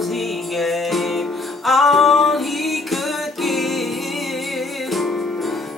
knows he gave all he could give.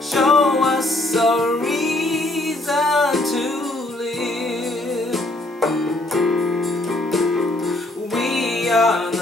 Show us a reason to live. We are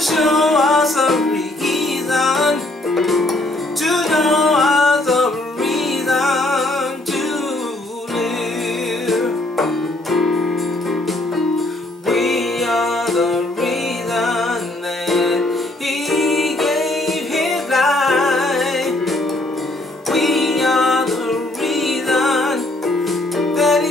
show.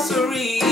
sorcery.